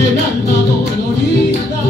del alma dolorida,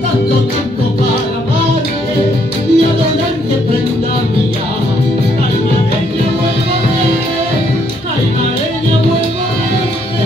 tanto tiempo para amarte y adorarte prenda mía. Ay, mareña, vuelvo a verte, ay, mareña, vuelvo a verte,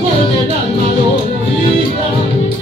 con el alma dolorida,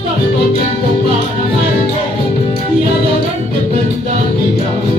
tanto tiempo para amarte y adorarte prenda mía.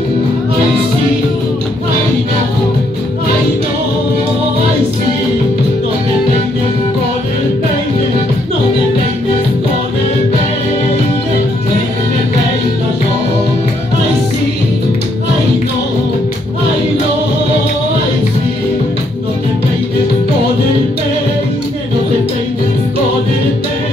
Thank you.